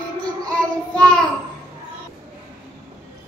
eating elephant.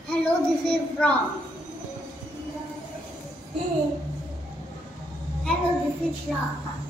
Hello, this is frog. Hello, this is frog.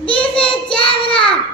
This, is zebra.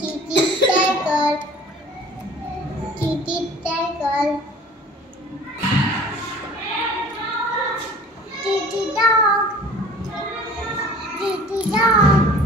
Kitty tiger. Kitty tiger. Kitty dog. Kitty dog.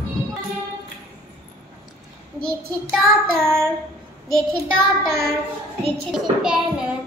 Is daughter. Is daughter. This is parrot.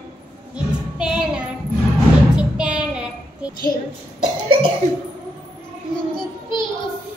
This is parrot. This Look at fish.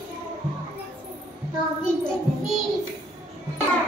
Look at fish.